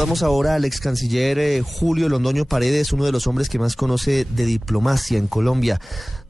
Vamos ahora al ex canciller eh, Julio Londoño Paredes, uno de los hombres que más conoce de diplomacia en Colombia.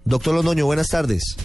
Doctor Londoño, buenas tardes.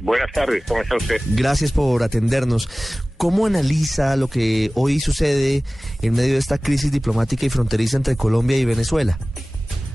Buenas tardes, ¿cómo está usted? Gracias por atendernos. ¿Cómo analiza lo que hoy sucede en medio de esta crisis diplomática y fronteriza entre Colombia y Venezuela?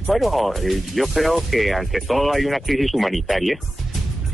Bueno, eh, yo creo que ante todo hay una crisis humanitaria.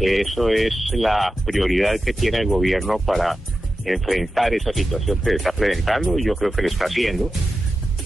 Eso es la prioridad que tiene el gobierno para enfrentar esa situación que está presentando y yo creo que lo está haciendo.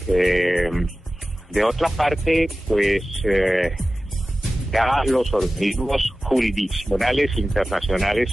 Eh, de otra parte, pues eh, ya los organismos jurisdiccionales internacionales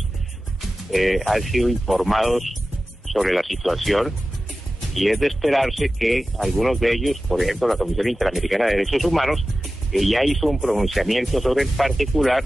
eh, han sido informados sobre la situación y es de esperarse que algunos de ellos, por ejemplo la Comisión Interamericana de Derechos Humanos, que ya hizo un pronunciamiento sobre el particular,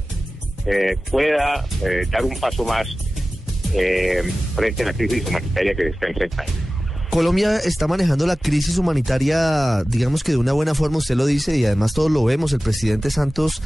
pueda dar un paso más eh, frente a la crisis humanitaria que está enfrentando. Colombia está manejando la crisis humanitaria, digamos que de una buena forma, usted lo dice, y además todos lo vemos. El presidente Santos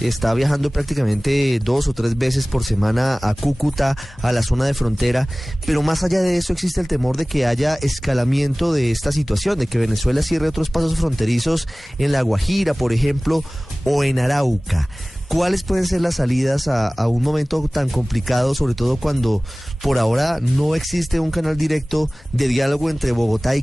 está viajando prácticamente dos o tres veces por semana a Cúcuta, a la zona de frontera, pero más allá de eso existe el temor de que haya escalamiento de esta situación, de que Venezuela cierre otros pasos fronterizos en La Guajira, por ejemplo, o en Arauca. ¿Cuáles pueden ser las salidas a, un momento tan complicado, sobre todo cuando por ahora no existe un canal directo de diálogo entre Bogotá y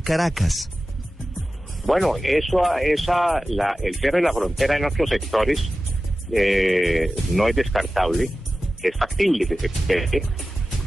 Caracas? Bueno, eso, esa, el cierre de la frontera en otros sectores eh, no es descartable, es factible.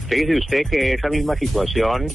Fíjese usted que esa misma situación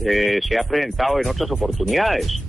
eh, se ha presentado en otras oportunidades.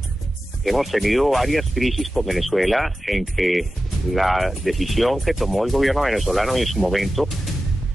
Hemos tenido varias crisis con Venezuela en que la decisión que tomó el gobierno venezolano en su momento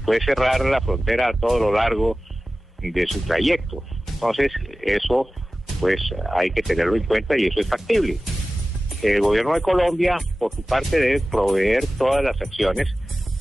fue cerrar la frontera a todo lo largo de su trayecto. Entonces, eso pues hay que tenerlo en cuenta y eso es factible. El gobierno de Colombia, por su parte, debe proveer todas las acciones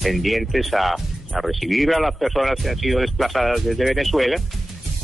pendientes a, recibir a las personas que han sido desplazadas desde Venezuela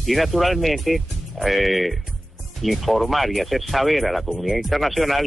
y, naturalmente, eh, informar y hacer saber a la comunidad internacional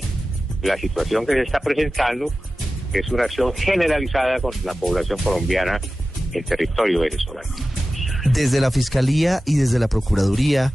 la situación que se está presentando, que es una acción generalizada contra la población colombiana en territorio venezolano. Desde la Fiscalía y desde la Procuraduría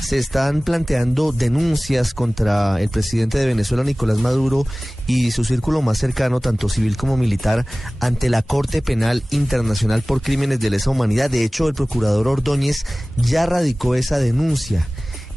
se están planteando denuncias contra el presidente de Venezuela, Nicolás Maduro, y su círculo más cercano, tanto civil como militar, ante la Corte Penal Internacional por Crímenes de Lesa Humanidad. De hecho, el procurador Ordóñez ya radicó esa denuncia.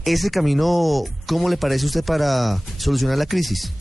Ese camino, ¿cómo le parece a usted para solucionar la crisis?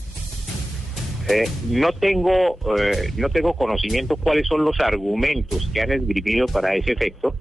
Eh, no tengo eh, no tengo conocimiento cuáles son los argumentos que han esgrimido para ese efecto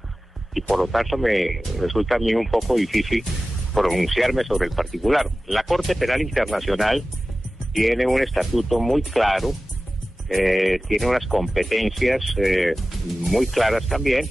y por lo tanto me resulta a mí un poco difícil pronunciarme sobre el particular. La Corte Penal Internacional tiene un estatuto muy claro, eh, tiene unas competencias muy claras también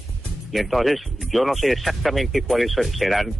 y entonces yo no sé exactamente cuáles serán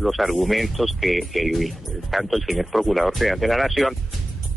los argumentos que, tanto el señor Procurador General de la Nación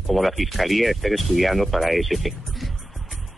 como la Fiscalía estén estudiando para ese efecto.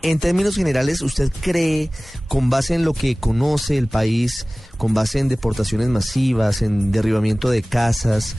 En términos generales, ¿usted cree, con base en lo que conoce el país, con base en deportaciones masivas, en derribamiento de casas,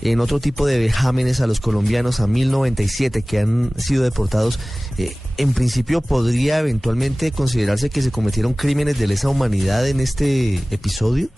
en otro tipo de vejámenes a los colombianos a 1097 que han sido deportados, eh, en principio podría eventualmente considerarse que se cometieron crímenes de lesa humanidad en este episodio?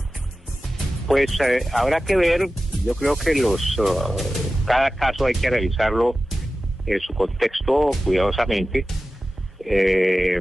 Pues eh, habrá que ver, yo creo que los uh, cada caso hay que revisarlo en su contexto cuidadosamente. Eh,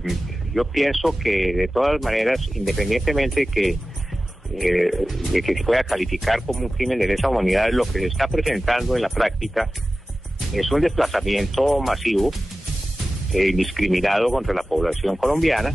yo pienso que de todas maneras, independientemente eh, de que se pueda calificar como un crimen de lesa humanidad, lo que se está presentando en la práctica es un desplazamiento masivo e indiscriminado contra la población colombiana.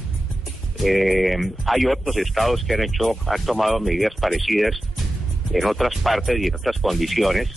Eh, hay otros estados que han hecho, han tomado medidas parecidas en otras partes y en otras condiciones.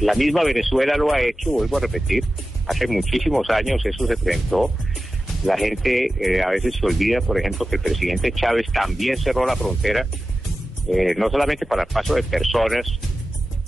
La misma Venezuela lo ha hecho, vuelvo a repetir, hace muchísimos años eso se presentó. La gente eh, a veces se olvida, por ejemplo, que el presidente Chávez también cerró la frontera, eh, no solamente para el paso de personas,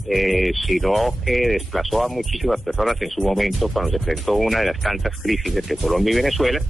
eh, sino que desplazó a muchísimas personas en su momento cuando se enfrentó una de las tantas crisis entre Colombia y Venezuela.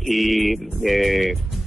Y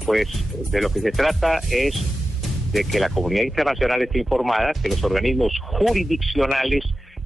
pues de lo que se trata es de que la comunidad internacional esté informada, que los organismos jurisdiccionales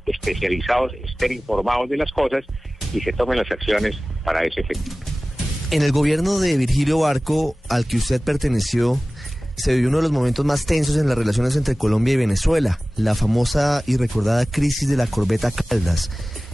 especializados estén informados de las cosas y se tomen las acciones para ese efecto. En el gobierno de Virgilio Barco, al que usted perteneció, se vivió uno de los momentos más tensos en las relaciones entre Colombia y Venezuela, la famosa y recordada crisis de la corbeta Caldas,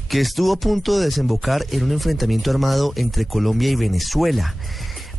que estuvo a punto de desembocar en un enfrentamiento armado entre Colombia y Venezuela.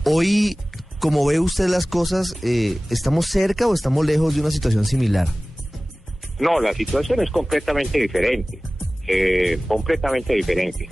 Hoy, como ve usted las cosas, eh, ¿estamos cerca o estamos lejos de una situación similar? No, la situación es completamente diferente, eh, completamente diferente.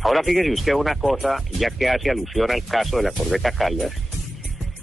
Ahora fíjese usted una cosa, ya que hace alusión al caso de la corbeta Caldas,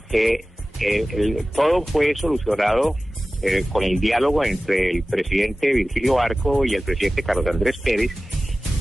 que eh, todo fue solucionado eh, con el diálogo entre el presidente Virgilio Arco y el presidente Carlos Andrés Pérez,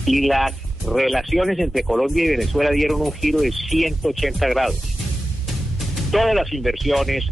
y las relaciones entre Colombia y Venezuela dieron un giro de 180 grados. Todas las inversiones,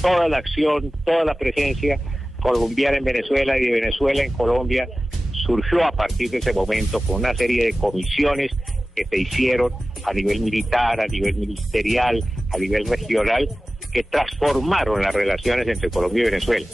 toda la acción, toda la presencia colombiana en Venezuela y de Venezuela en Colombia surgió a partir de ese momento con una serie de comisiones que se hicieron a nivel militar, a nivel ministerial, a nivel regional, que transformaron las relaciones entre Colombia y Venezuela.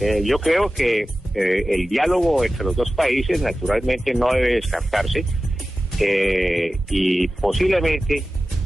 Eh, yo creo que eh, el diálogo entre los dos países naturalmente no debe descartarse eh, y posiblemente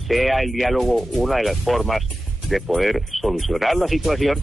sea el diálogo una de las formas de poder solucionar la situación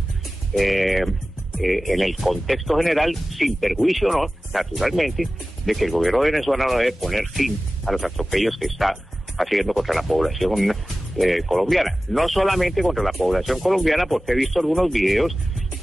eh, en el contexto general, sin perjuicio, no, naturalmente, de que el gobierno venezolano debe poner fin a los atropellos que está haciendo contra la población eh, colombiana. No solamente contra la población colombiana, porque he visto algunos videos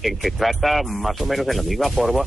en que trata más o menos en la misma forma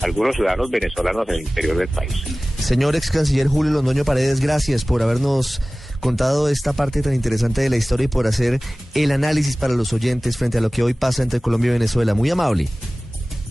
algunos ciudadanos venezolanos en el interior del país. Señor ex canciller Julio Londoño Paredes, gracias por habernos contado esta parte tan interesante de la historia y por hacer el análisis para los oyentes frente a lo que hoy pasa entre Colombia y Venezuela. Muy amable.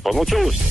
Con mucho gusto.